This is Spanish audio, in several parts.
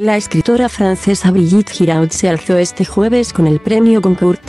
La escritora francesa Brigitte Giraud se alzó este jueves con el premio Goncourt,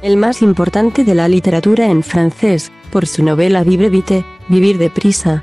el más importante de la literatura en francés, por su novela Vivre vite, Vivir deprisa.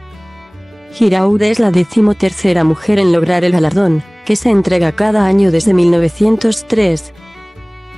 Giraud es la decimotercera mujer en lograr el galardón, que se entrega cada año desde 1903.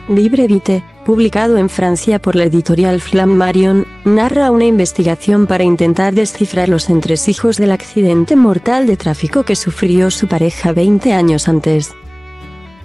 Vivre vite, publicado en Francia por la editorial Flammarion, narra una investigación para intentar descifrar los entresijos del accidente mortal de tráfico que sufrió su pareja 20 años antes.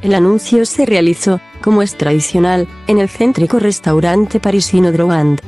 El anuncio se realizó, como es tradicional, en el céntrico restaurante parisino Drouand,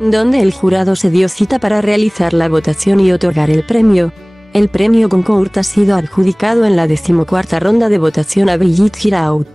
donde el jurado se dio cita para realizar la votación y otorgar el premio. El premio Goncourt ha sido adjudicado en la decimocuarta ronda de votación a Brigitte Giraud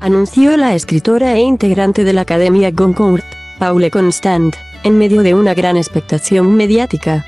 anunció la escritora e integrante de la Academia Goncourt, Paule Constant, en medio de una gran expectación mediática.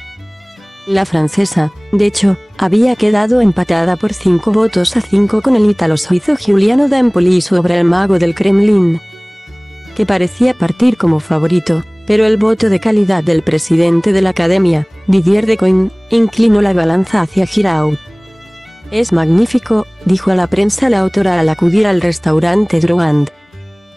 La francesa, de hecho, había quedado empatada por cinco votos a cinco con el ítalo-suizo Giuliano D'Empoli sobre el mago del Kremlin, que parecía partir como favorito, pero el voto de calidad del presidente de la Academia, Didier Decoing, inclinó la balanza hacia Giraud. Es magnífico, dijo a la prensa la autora al acudir al restaurante Drouand.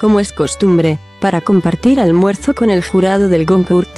Como es costumbre, para compartir almuerzo con el jurado del Goncourt.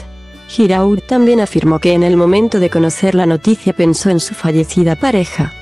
Giraud también afirmó que en el momento de conocer la noticia pensó en su fallecida pareja,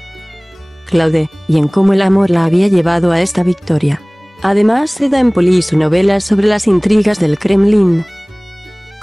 Claude, y en cómo el amor la había llevado a esta victoria. Además se da en Poli su novela sobre las intrigas del Kremlin,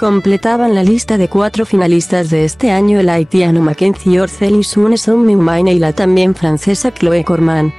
Completaban la lista de cuatro finalistas de este año el haitiano Mackenzie Orcel y Sune Meumaine y la también francesa Chloé Corman.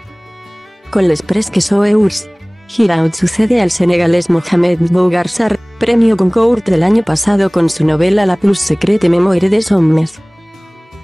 Con Les Presques Urs. Giraud sucede al senegalés Mohamed Bougarsar, premio Goncourt del año pasado con su novela La plus secrete memoire des hommes.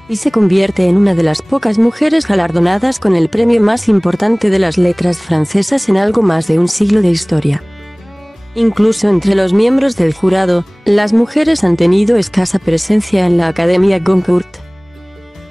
Y se convierte en una de las pocas mujeres galardonadas con el premio más importante de las letras francesas en algo más de un siglo de historia. Incluso entre los miembros del jurado, las mujeres han tenido escasa presencia en la Academia Goncourt.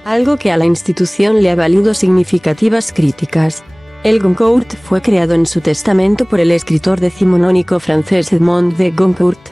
Algo que a la institución le ha valido significativas críticas. El Goncourt fue creado en su testamento por el escritor decimonónico francés Edmond de Goncourt.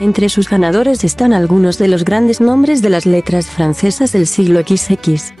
Entre sus ganadores están algunos de los grandes nombres de las letras francesas del siglo XX.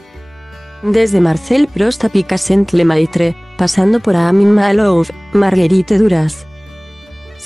Desde Marcel Proust a Picassent Lemaitre, pasando por Amin Malou, Marguerite Duras,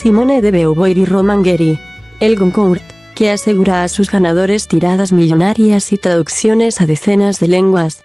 Simone de Beauvoir y Roman Gary. El Goncourt, que asegura a sus ganadores tiradas millonarias y traducciones a decenas de lenguas.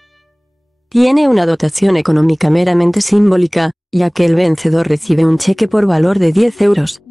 Tiene una dotación económica meramente simbólica, ya que el vencedor recibe un cheque por valor de 10 euros.